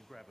Don't grab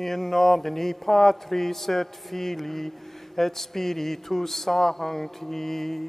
In nomine Patris et Filii et Spiritus Sancti.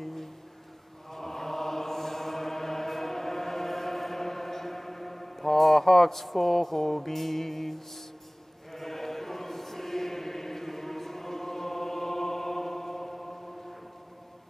Pax vobis.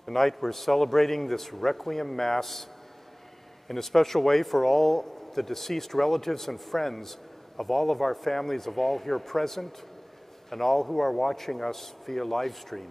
Tonight we're celebrating this Requiem Mass in a special way for all the deceased relatives and friends of all of our families, of all here present, and all who are watching us via live stream.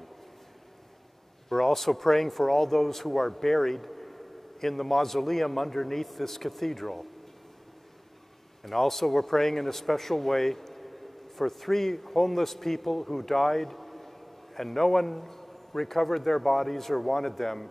We're also praying for all those who are buried in the mausoleum underneath this cathedral. And also, we're praying in a special way for three homeless people who died and no one recovered their bodies or wanted them.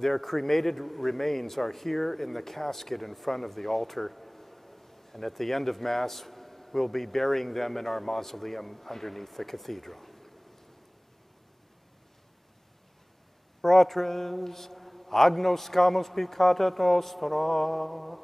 Their cremated remains are here in the casket in front of the altar. And at the end of Mass, we'll be burying them in our mausoleum underneath the cathedral. Fratres, agnoscamus peccata nostra,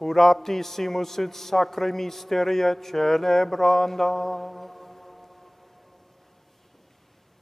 ut aptissimus et sacre mysteria celebranda.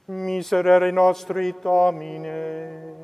Miserere nostri Domine,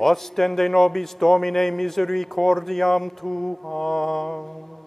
ostende nobis Domine misericordiam Tuam.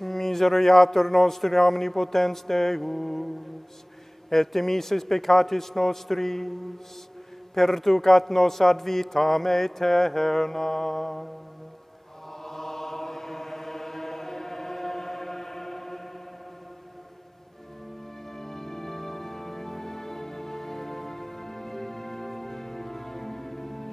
Miseriator nostri omnipotens Deus, et mises peccatis nostris, perducat nos ad vitam aeternam.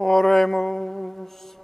Oremus.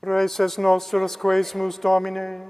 Preces nostras quesmus Domine,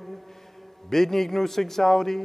benignus exaudi,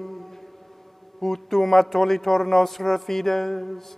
ut tu matolitor nostra fides,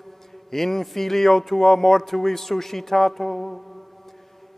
in filio tuo mortui suscitato,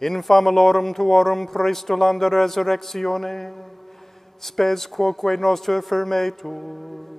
in famalorum tuorum prestolanda resurrectione, spes quoque nostra firmetur,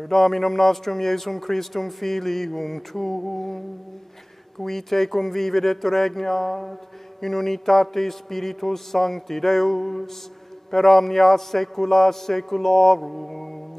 per Dominum nostrum Iesum Christum Filium Tuum, qui te cum vivit et regnat, in unitate Spiritus Sancti Deus, per omnia saecula saeculorum.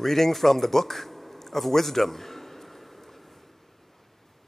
Reading from the Book of Wisdom.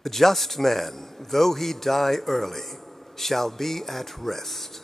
The just man, though he die early, shall be at rest.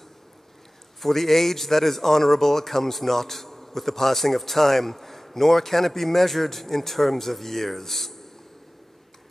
For the age that is honorable comes not with the passing of time, nor can it be measured in terms of years.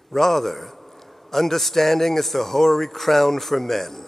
Rather, understanding is the hoary crown for men,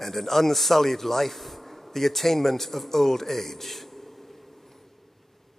and an unsullied life the attainment of old age.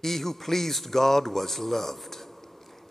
He who pleased God was loved.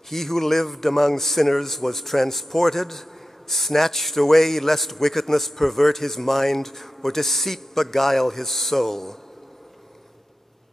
He who lived among sinners was transported, snatched away, lest wickedness pervert his mind or deceit beguile his soul.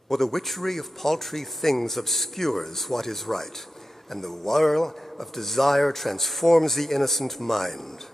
For the witchery of paltry things obscures what is right, and the whirl of desire transforms the innocent mind.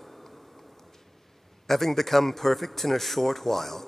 Having become perfect in a short while,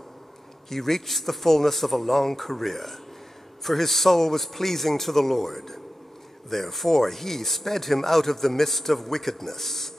he reached the fullness of a long career for his soul was pleasing to the Lord. Therefore he sped him out of the midst of wickedness.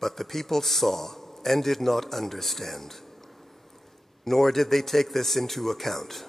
But the people saw and did not understand, nor did they take this into account.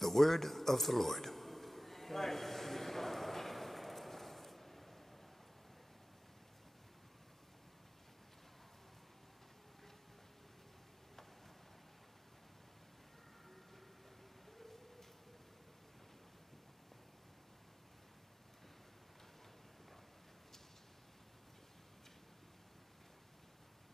The word of the Lord.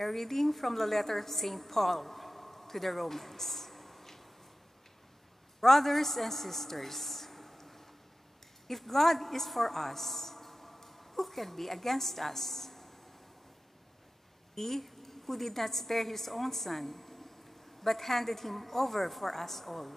A reading from the letter of St. Paul to the Romans. Brothers and sisters, if God is for us, who can be against us? He who did not spare his own son, but handed him over for us all,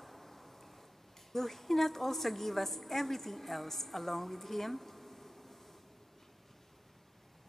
will he not also give us everything else along with him?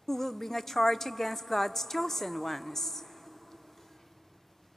Who will bring a charge against God's chosen ones?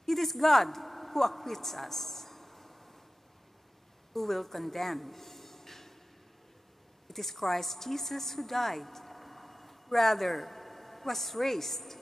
It is God who acquits us. Who will condemn? It is Christ Jesus who died, rather, was raised,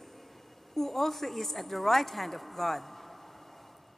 who also is at the right hand of God,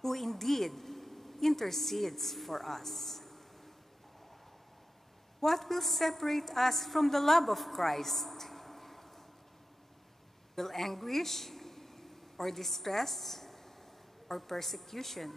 who indeed intercedes for us. What will separate us from the love of Christ? Will anguish, or distress, or persecution,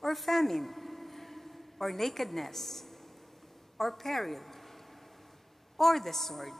or famine, or nakedness, or peril, or the sword?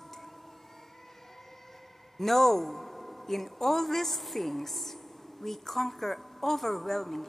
No, in all these things we conquer overwhelmingly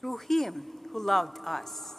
through him who loved us.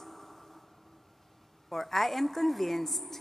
For I am convinced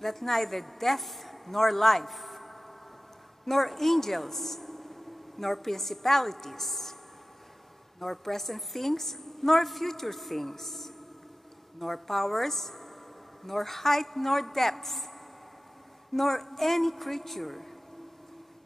that neither death nor life, nor angels, nor principalities, nor present things, nor future things, nor powers, nor height, nor depth, nor any creature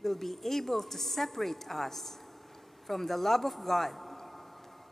will be able to separate us from the love of God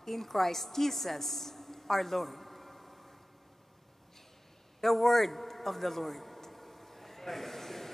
in Christ Jesus our Lord. The word of the Lord. The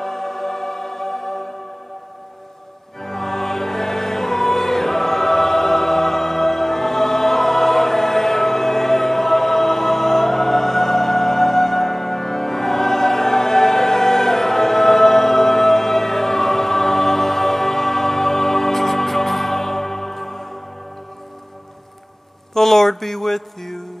Lord be with you.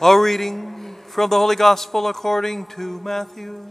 A reading from the Holy Gospel according to Matthew.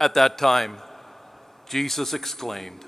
At that time, Jesus exclaimed,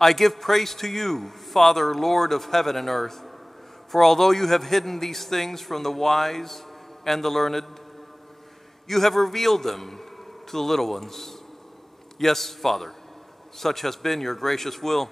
I give praise to you, Father, Lord of heaven and earth, for although you have hidden these things from the wise and the learned, you have revealed them to the little ones. Yes, Father, such has been your gracious will.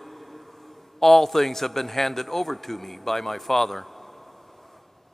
All things have been handed over to me by my Father.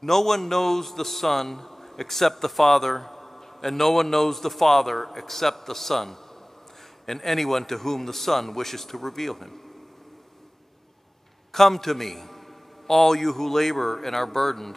No one knows the Son except the Father, and no one knows the Father except the Son, and anyone to whom the Son wishes to reveal him. Come to me, all you who labor and are burdened,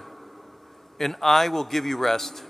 and I will give you rest.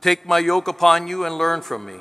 Take my yoke upon you and learn from me,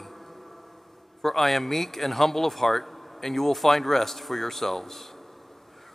for I am meek and humble of heart, and you will find rest for yourselves.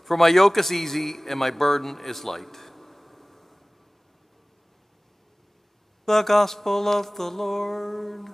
For my yoke is easy and my burden is light. The Gospel of the Lord.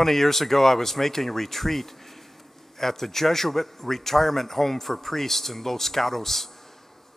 20 years ago, I was making a retreat at the Jesuit Retirement Home for Priests in Los Gatos.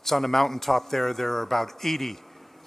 It's on a mountaintop there. There are about 80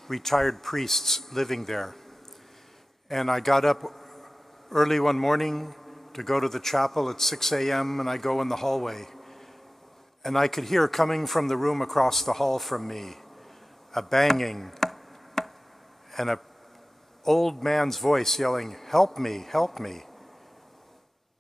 retired priests living there. And I got up early one morning to go to the chapel at 6 a.m., and I go in the hallway. And I could hear coming from the room across the hall from me a banging and a old man's voice yelling, Help me, help me.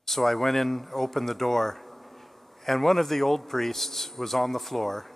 So I went in, opened the door, and one of the old priests was on the floor,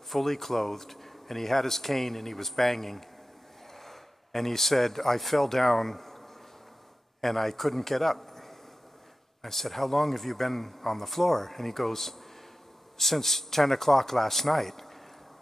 fully clothed, and he had his cane and he was banging. And he said, I fell down and I couldn't get up. I said, How long have you been on the floor? And he goes, Since 10 o'clock last night.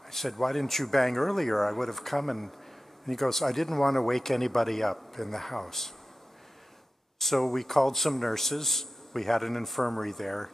I said, Why didn't you bang earlier? I would have come and and he goes, I didn't want to wake anybody up in the house. So we called some nurses. We had an infirmary there.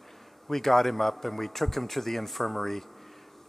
We got him up and we took him to the infirmary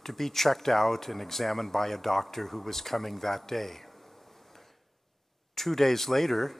to be checked out and examined by a doctor who was coming that day. Two days later,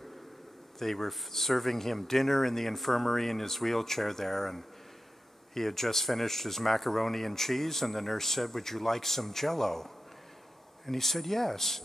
they were serving him dinner in the infirmary in his wheelchair there, and he had just finished his macaroni and cheese, and the nurse said, Would you like some jello? And he said, Yes.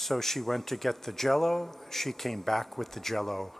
So she went to get the jello. She came back with the jello,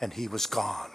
and he was gone.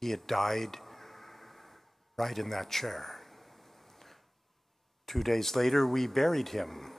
He had died right in that chair. Two days later, we buried him.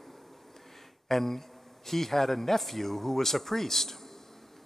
And he had a nephew who was a priest.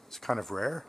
It's kind of rare.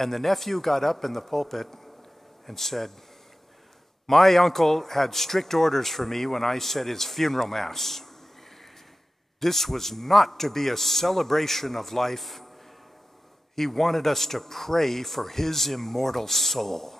And the nephew got up in the pulpit and said, My uncle had strict orders for me when I said his funeral mass. This was not to be a celebration of life. He wanted us to pray for his immortal soul.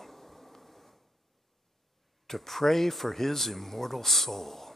To pray for his immortal soul.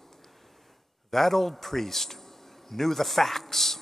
That old priest knew the facts.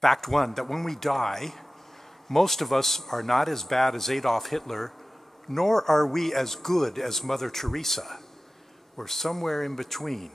Fact one that when we die, most of us are not as bad as Adolf Hitler, nor are we as good as Mother Teresa. We're somewhere in between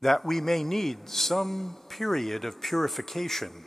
that we may need some period of purification,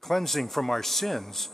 cleansing from our sins,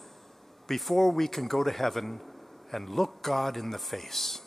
before we can go to heaven and look God in the face.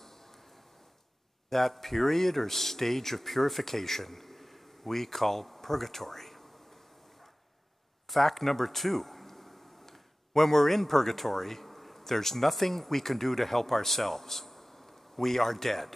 That period or stage of purification we call purgatory. Fact number two when we're in purgatory, there's nothing we can do to help ourselves. We are dead.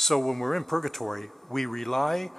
So when we're in purgatory, we rely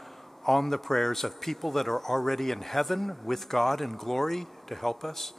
on the prayers of people that are already in heaven with God in glory to help us.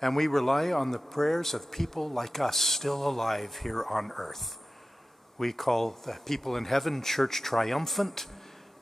And we rely on the prayers of people like us still alive here on earth. We call the people in heaven church triumphant,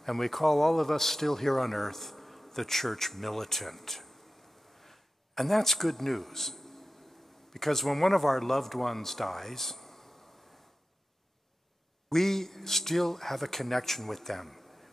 and we call all of us still here on earth the church militant. And that's good news, because when one of our loved ones dies, we still have a connection with them.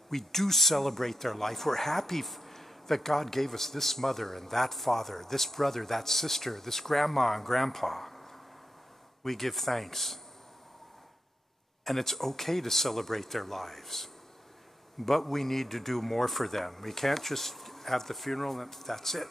We do celebrate their life. We're happy that God gave us this mother and that father, this brother, that sister, this grandma and grandpa. We give thanks. And it's okay to celebrate their lives. But we need to do more for them. We can't just have the funeral and that's it.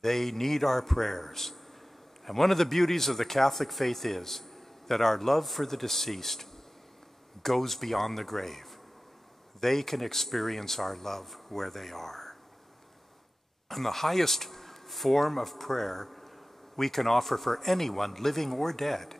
They need our prayers. And one of the beauties of the Catholic faith is that our love for the deceased goes beyond the grave. They can experience our love where they are. And the highest form of prayer we can offer for anyone, living or dead,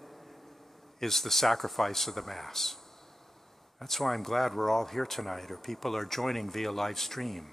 is the sacrifice of the Mass. That's why I'm glad we're all here tonight, or people are joining via live stream.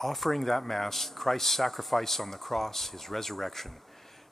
Offering that Mass, Christ's sacrifice on the cross, his resurrection,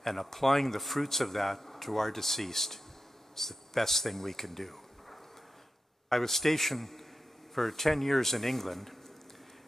and applying the fruits of that to our deceased is the best thing we can do. I was stationed for 10 years in England,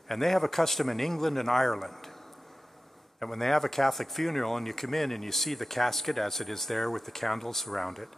and they have a custom in England and Ireland that when they have a Catholic funeral and you come in and you see the casket as it is there with the candles around it,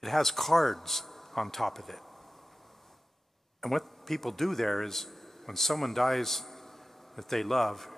it has cards on top of it. And what people do there is when someone dies that they love,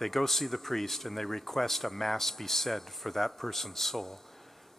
they go see the priest and they request a mass be said for that person's soul.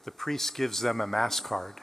The priest gives them a mass card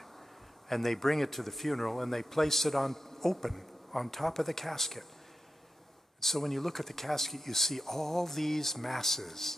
and they bring it to the funeral and they place it on open on top of the casket. So when you look at the casket, you see all these masses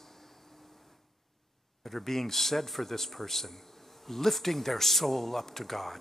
that are being said for this person, lifting their soul up to God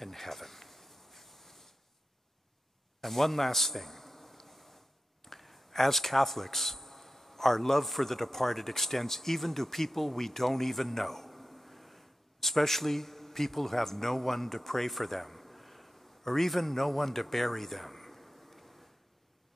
in heaven. And one last thing. As Catholics, our love for the departed extends even to people we don't even know, especially people who have no one to pray for them or even no one to bury them.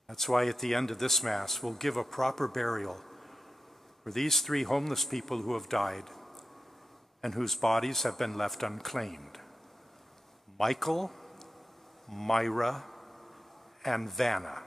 That's why at the end of this Mass, we'll give a proper burial for these three homeless people who have died and whose bodies have been left unclaimed Michael, Myra, and Vana.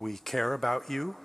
We care about you.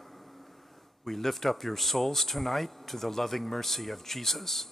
We lift up your souls tonight to the loving mercy of Jesus,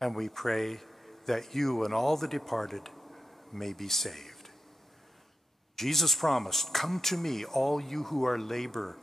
and we pray that you and all the departed may be saved. Jesus promised, Come to me, all you who are labor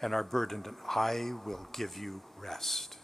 and are burdened, and I will give you rest.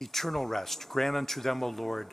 Eternal rest grant unto them, O Lord,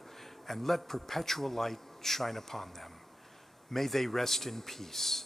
and let perpetual light shine upon them. May they rest in peace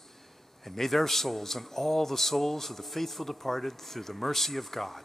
and may their souls and all the souls of the faithful departed, through the mercy of God,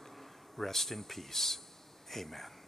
rest in peace. Amen.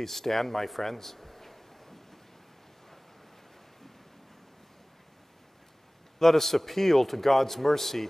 Please stand, my friends. Let us appeal to God's mercy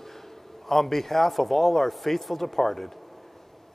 on behalf of all our faithful departed,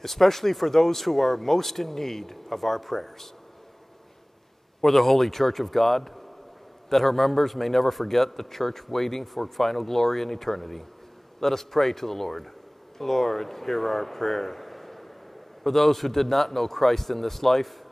especially for those who are most in need of our prayers. For the Holy Church of God, that her members may never forget the church waiting for final glory in eternity, let us pray to the Lord. Lord, hear our prayer. For those who did not know Christ in this life,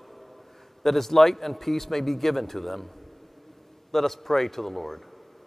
that his light and peace may be given to them. Let us pray to the Lord.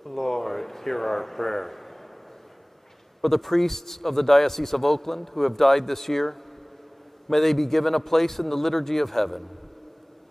Lord, hear our prayer. For the priests of the Diocese of Oakland who have died this year, may they be given a place in the liturgy of heaven.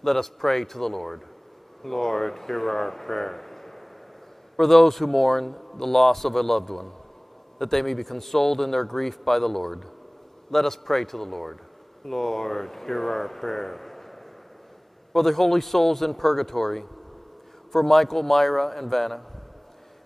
Let us pray to the Lord. Lord, hear our prayer. For those who mourn the loss of a loved one, that they may be consoled in their grief by the Lord, let us pray to the Lord. Lord, hear our prayer for the holy souls in purgatory, for Michael, Myra, and Vana,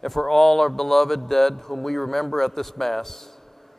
and for all our beloved dead whom we remember at this Mass,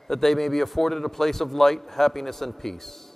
that they may be afforded a place of light, happiness, and peace.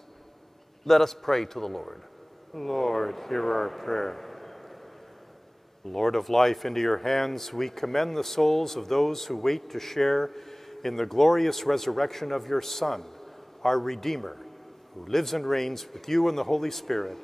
Let us pray to the Lord. Lord, hear our prayer. Lord of life, into your hands we commend the souls of those who wait to share in the glorious resurrection of your Son, our Redeemer, who lives and reigns with you in the Holy Spirit,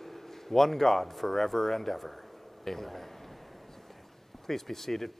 one God forever and ever. Amen. Please be seated.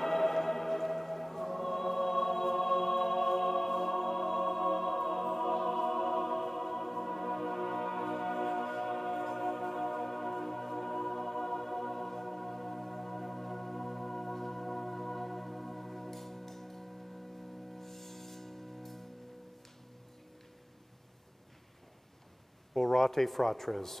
Frate fratres,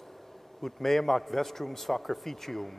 ut meam ac vestrum sacrificium,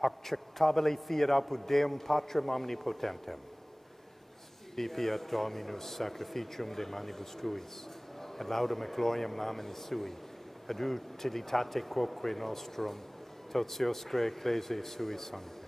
acceptabile fiat apud Deum Patrem omnipotentem. Sipi Dominus sacrificium de manibus tuis, et laudem et gloriam namini sui, ad utilitate quoque nostrum, totiosque ecclesiae sui sancte.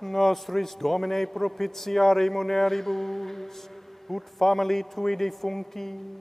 Nostris Domine propitiare muneribus, ut famili tui defuncti,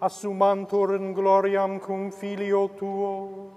assumantur in gloriam cum filio tuo,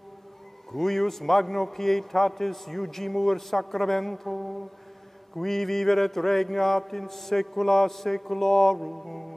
cuius magno pietatis iugimur sacramento, qui viveret regnat in saecula saeculorum.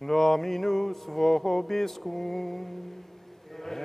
Dominus vobiscum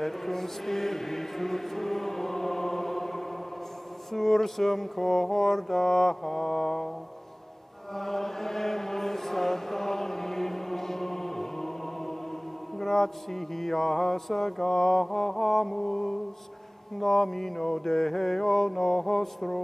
et cum spiritu tuo sursum corda Ademus ad Dominum gratias agamus nomino Deo nostro.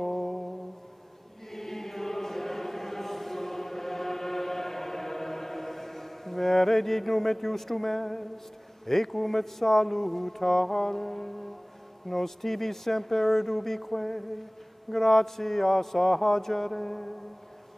Vere dignum et justum est ecum et salutare, nos tibi semper dubique, gratias agere,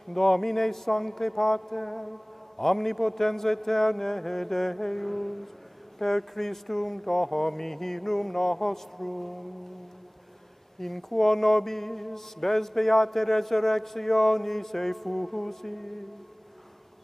Domine Sancte Pater, omnipotens eterne Deus, per Christum Dominum nostrum, in quo nobis bes beate resurrectionis effusi,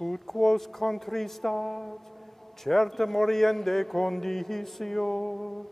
ut quos contristat, certe moriende condicio,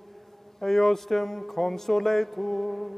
eostem consoletur,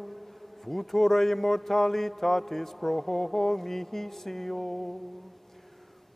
futura immortalitatis pro.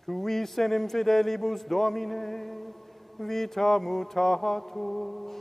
Tuis en infidelibus Domine vita mutatur,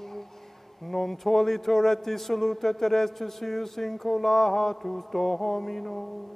non tolitor et dissoluta terrestris ius incolatus Domino,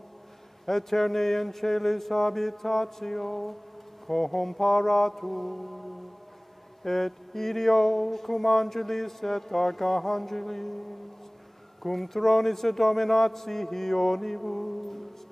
eterne in celis habitatio, comparatur, et ideo cum angelis et archangelis, cum tronis et dominationibus,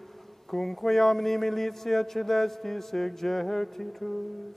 cum quamni militia celestis exertitus,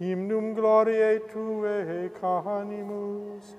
hymnum gloriae Tue canimus,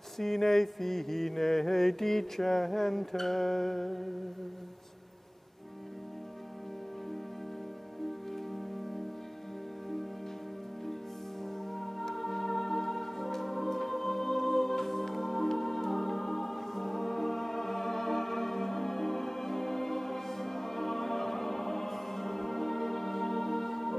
sine fine dicente.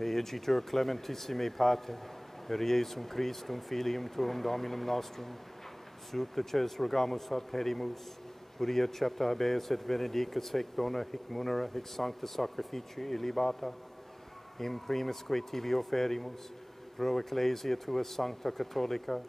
Egitur clementissime Pater, per Iesum Christum Filium Tuum Dominum Nostrum, supplices rogamus a perimus, uria cepta habeas et benedicus hec dona hic munera hic sancta sacrificii illibata, in primisque tibi offerimus, pro ecclesia tua sancta catholica,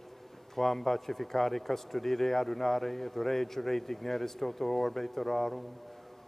quam pacificare custodire adunare et regere digneris toto orbe terrarum,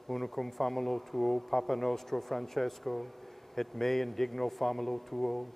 unicum famulo tuo, Papa nostro Francesco, et me indigno famulo tuo,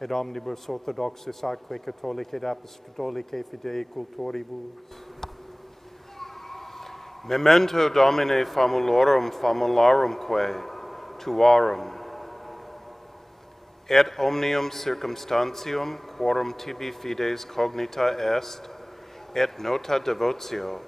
et omnibus orthodoxis atque catholicae et apostolicae fidei cultoribus. Memento Domine famulorum famularumque tuarum, et omnium circumstantium quorum tibi fides cognita est, et nota devotio,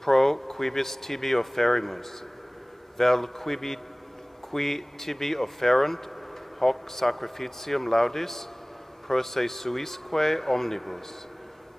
pro quibus tibi offerimus, vel quibi qui tibi offerunt hoc sacrificium laudis pro se suisque omnibus,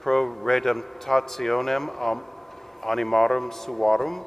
pro redemptationem animarum suarum,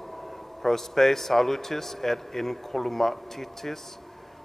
pro spe salutis et incolumatitis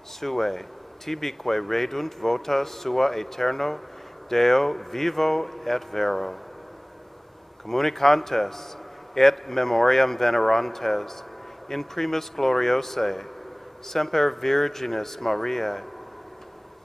suae, tibique redunt vota sua eterno Deo vivo et vero. Communicantes et memoriam venerantes in primis gloriose, semper Virginis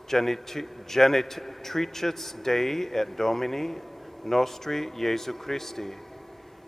genit- genitricis Dei et Domini nostri Iesu Christi,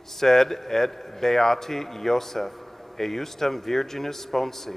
sed et beati Ioseph, eiustem Virginis sponsi,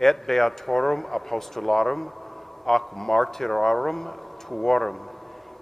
et beatorum apostolarum ac martyrarum tuorum,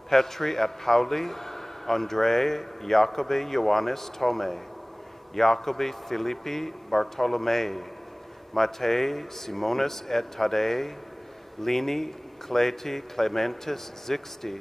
Petri et Pauli, Andrei, Jacobi, Ioannis, Thomae, Jacobi, Philippi, Bartholomaei, Matthaei, Simonis et Thaddaei, Lini, Cleti, Clementis, Xysti,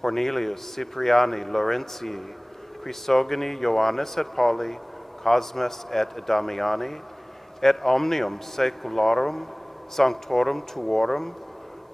Cornelius, Cypriani, Laurentii, Chrysogoni, Ioannis et Pauli, Cosmas et Damiani, et omnium secularum sanctorum tuorum,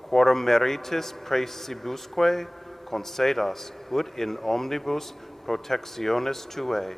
quorum meritis praesibusque concedas, ut in omnibus protectionis tuae,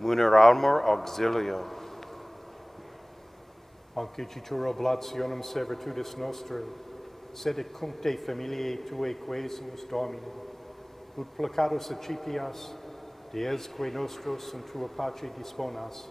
muneramur auxilio. Ancititur oblationem servitudis nostrae, sed et cum te familiae tuae quesumus Domine, ut placatus accipias, diesque nostros in tua pace disponas,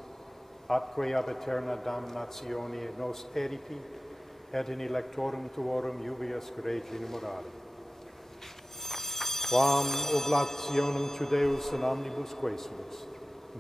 atque ab eterna damnatione nos eripi, et in electorum tuorum iubias gregi morari. Quam oblationum tu Deus in omnibus quesumus,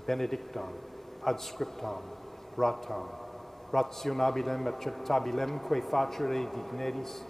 benedictam, adscriptam, ratam, rationabilem acceptabilem quae facere digneris,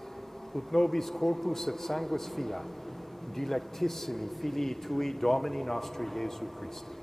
ut nobis corpus et sanguis fiat, dilectissimi filii tui Domini nostri Iesu Christi,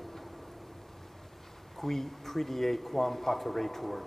qui pridie quam pateretur,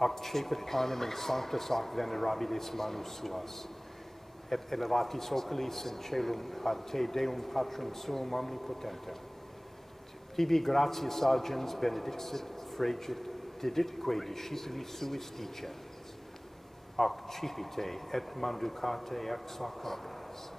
ac cepet panem in sanctus ac venerabilis manus suas, et elevatis oculis in celum ad te Deum Patrum suum omnipotentem. Tibi gratias agens benedixit, fregit, diditque discipuli suis dicens, ac cipite et manducate ex hoc omnes,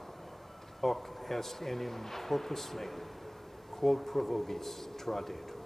hoc est enim corpus meum, quod provobis tradetur.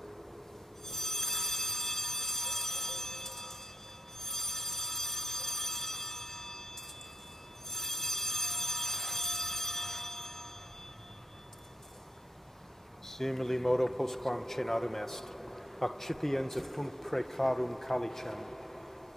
Simili modo postquam cenarum est, accipiens et cum precarum calicem,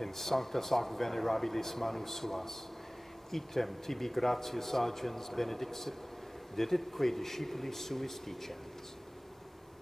in sanctas ac venerabilis manus suas, item tibi gratias agens benedixit, deditque discipuli suis dicens,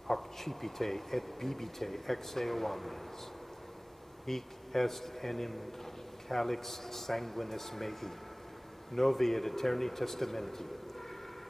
accipite et bibite ex eo omnes, hic est enim calix sanguinis mei, novi et eterni testamenti,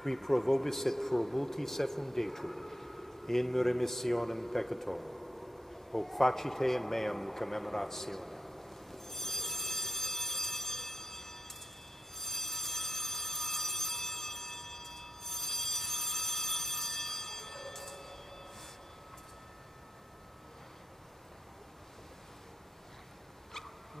qui pro vobis et pro multis effundetur, in remissionem peccatorum, hoc facite in meam commemorationem.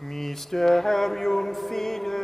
Mysterium Fidei.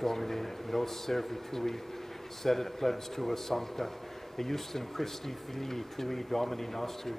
Domini, nos servi tui, sedet plebs tua sancta, eiustem Christi Filii tui Domini nostri,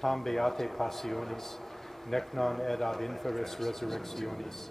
tam beate passionis, nec non ed ad inferis resurrectionis,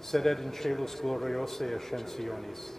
sed ed in celus gloriose ascensionis,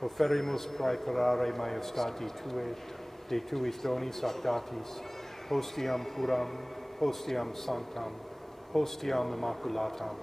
offerimus praecorare maestati tue, de tuis donis actatis, hostiam puram, hostiam sanctam, hostiam immaculatam,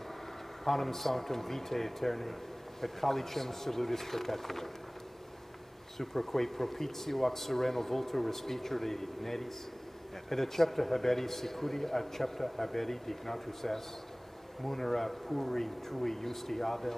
panem sanctum vitae aeterni, et calicem salutis perpetua. Supraque propitio ac sereno vultur respicer de digneris, et accepta haberi sicuri accepta haberi dignatus est, munera puri tui justi abel,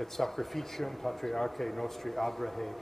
et sacrificium patriarchae nostri Abrahae,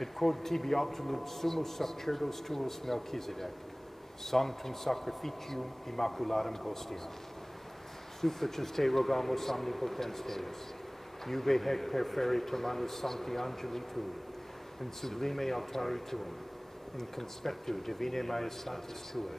et quod tibi obtulut sumus sacerdos tuus Melchisedech, sanctum sacrificium immaculatum hostiam. Supplices te rogamus omnipotens Deus, Iube hec perferi termanus sancti angeli tui, in sublime altari tuum, in conspectu divine maestatis tuae,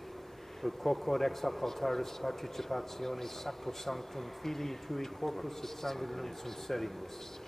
ut quoquod ex hoc altaris participatione sacrosanctum filii tui corpus et sanguinum sunserimus,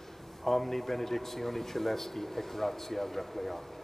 omni benedictioni celesti et gratia repleat.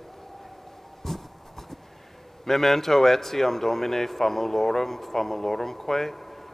Memento etiam Domine famulorum famulorumque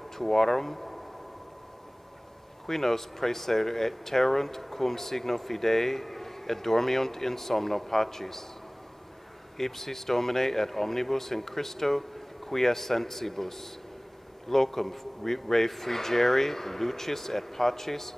tuarum qui nos praeserterunt cum signo fidei et dormiunt in somno pacis. Ipsis Domine et omnibus in Christo quiescentibus, locum refrigeri lucis et pacis,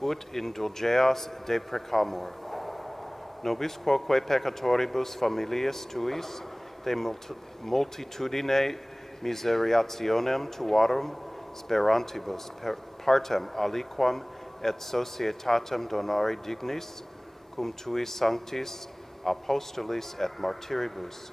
ut indulgeas deprecamur. Nobis quoque peccatoribus familias tuis, de multitudine miseriationem tuarum sperantibus per partem aliquam et societatem donari dignis, cum tui sanctis apostolis et martyribus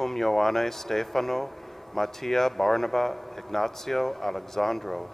cum Ioanne Stefano, Mattia Barnaba, Ignazio Alexandro,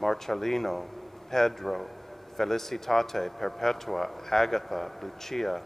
Marcellino, Pedro, Felicitate Perpetua, Agatha, Lucia,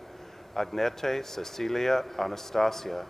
Agnete, Cecilia, Anastasia,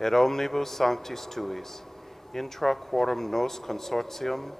et omnibus sanctis tuis, intra quorum nos consortium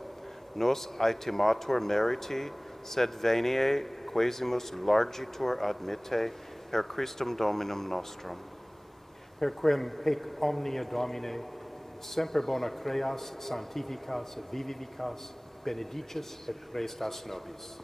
nos aetimatur meriti, sed venie quesimus largitur admite per Christum Dominum nostrum. Per quem pec omnia Domine, semper bona creas, sanctificas, vivificas, benedicis et prestas nobis.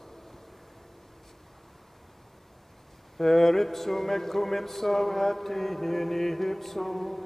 Per ipsum et cum ipso et in ipsum,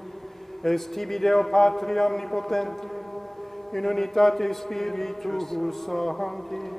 est tibi Deo Patri omnipotente, in unitate Spiritus Sancti,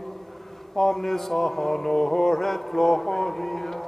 omnes honor et gloria,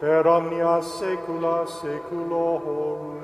per omnia saecula saeculorum.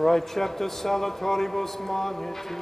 Praeceptus salatoribus magneti,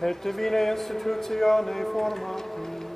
et divina institutione formati,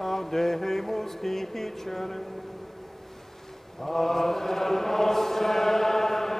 audemus dicere. Pater noster,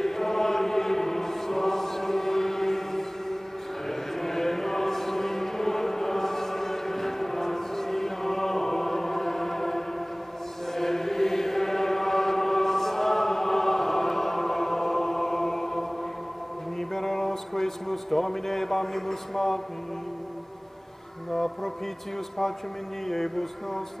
da propitius pacem in diebus nostris,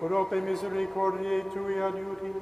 urope misericordiae tui adiuti,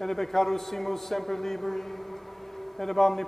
et peccatus simus semper liberi, et ab omni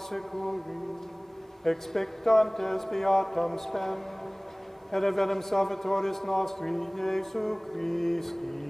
securi, expectantes beatam spem, et evenem salvatoris nostri, Iesu Christi.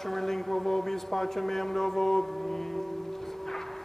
Pacem in lingua vobis, pacem meam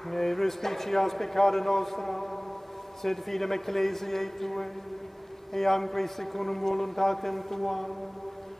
ne respicias peccata nostra, sed fidem ecclesiae Tue, secundum voluntatem Tuam,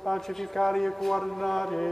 pacificare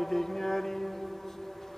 dignerius,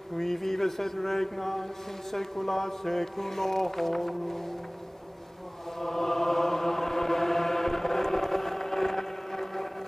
qui vives et regnas in saecula saeculorum.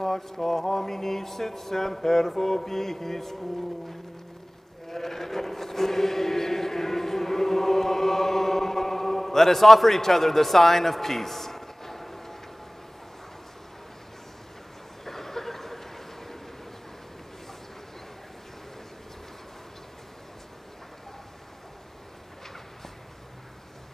Pax Domini sit semper. Let us offer each other the sign of peace.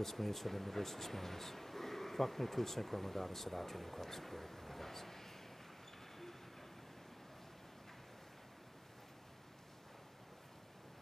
Et in quam superior universe.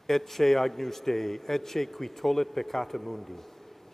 Ecce agnus Dei, ecce qui tollit peccata mundi,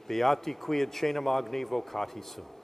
beati qui ad cenam agni vocati sunt.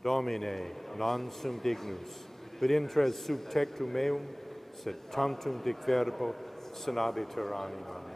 Domine, non sum dignus, quid intres sub tectum meum, sed tantum dic verbo sanabiter anima mea.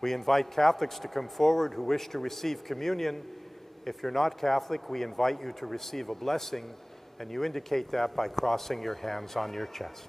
We invite Catholics to come forward who wish to receive communion. If you're not Catholic, we invite you to receive a blessing, and you indicate that by crossing your hands on your chest.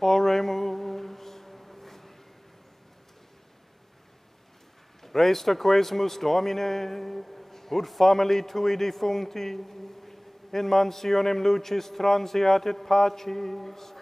Oremus. Resta quesmus Domine, ut famili tui defuncti, in mansionem lucis transiat et pacis,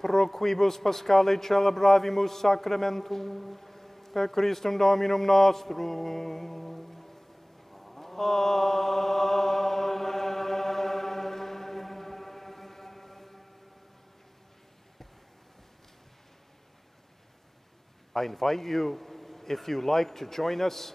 pro quibus pascale celebravimus sacramentum, per Christum Dominum nostrum. Amen. I invite you, if you like, to join us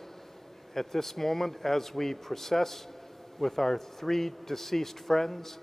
at this moment as we process with our three deceased friends.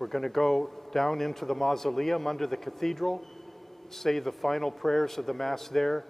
We're going to go down into the mausoleum under the cathedral, say the final prayers of the Mass there,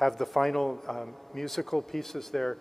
have the final um, musical pieces there.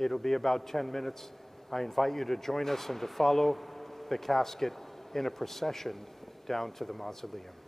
It'll be about 10 minutes. I invite you to join us and to follow the casket in a procession down to the mausoleum.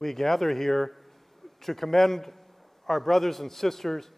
We gather here to commend our brothers and sisters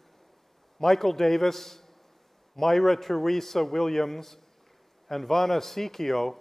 Michael Davis, Myra Theresa Williams, and Vana Sicchio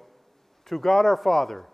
to God our Father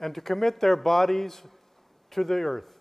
and to commit their bodies to the earth.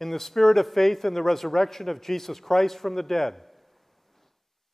In the spirit of faith in the resurrection of Jesus Christ from the dead,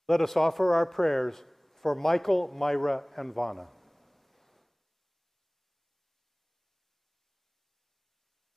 let us offer our prayers for Michael, Myra, and Vana.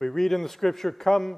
We read in the scripture, Come,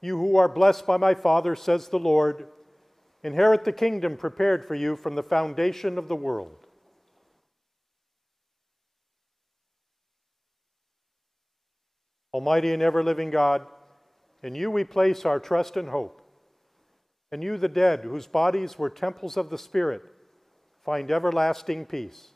you who are blessed by my Father, says the Lord, inherit the kingdom prepared for you from the foundation of the world. Almighty and ever living God, in you we place our trust and hope. And you, the dead, whose bodies were temples of the Spirit, find everlasting peace.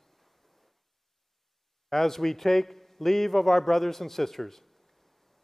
As we take leave of our brothers and sisters,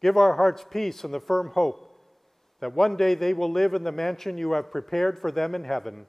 give our hearts peace and the firm hope that one day they will live in the mansion you have prepared for them in heaven.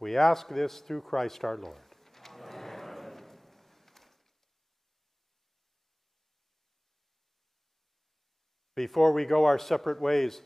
We ask this through Christ our Lord. Before we go our separate ways,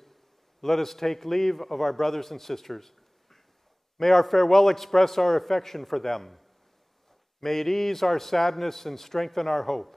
let us take leave of our brothers and sisters. May our farewell express our affection for them. May it ease our sadness and strengthen our hope.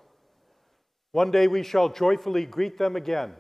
One day we shall joyfully greet them again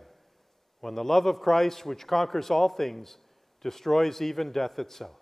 when the love of Christ, which conquers all things, destroys even death itself.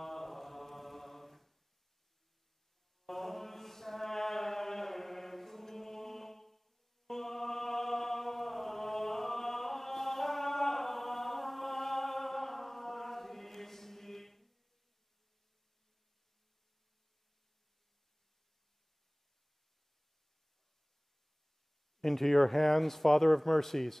Into your hands, Father of mercies,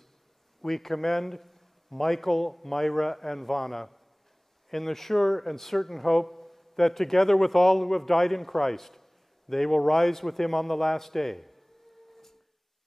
we commend Michael, Myra, and Vana in the sure and certain hope that together with all who have died in Christ, they will rise with him on the last day.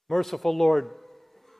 Merciful Lord,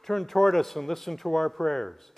turn toward us and listen to our prayers.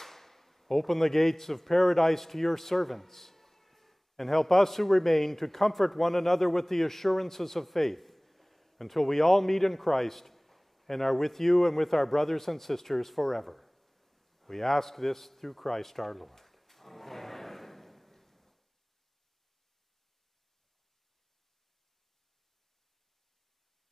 Open the gates of paradise to your servants, and help us who remain to comfort one another with the assurances of faith until we all meet in Christ and are with you and with our brothers and sisters forever. We ask this through Christ our Lord. Amen.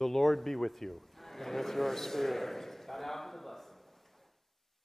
The Lord be with you. And with your spirit.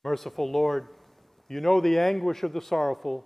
Merciful Lord, you know the anguish of the sorrowful.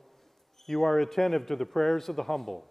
You are attentive to the prayers of the humble.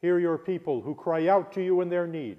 Hear your people who cry out to you in their need,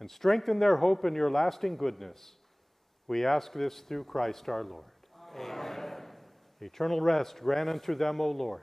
and strengthen their hope in your lasting goodness. We ask this through Christ our Lord. Amen. Eternal rest grant unto them, O Lord.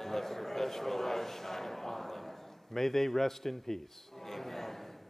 And let perpetual light shine upon them. May they rest in peace. Amen.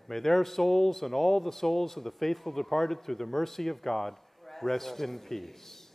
May their souls and all the souls of the faithful departed through the mercy of God rest in peace.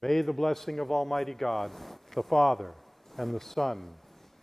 May the blessing of Almighty God, the Father, and the Son,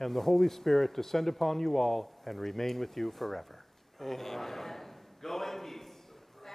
and the Holy Spirit descend upon you all and remain with you forever. Amen. Go in peace.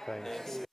Thanks.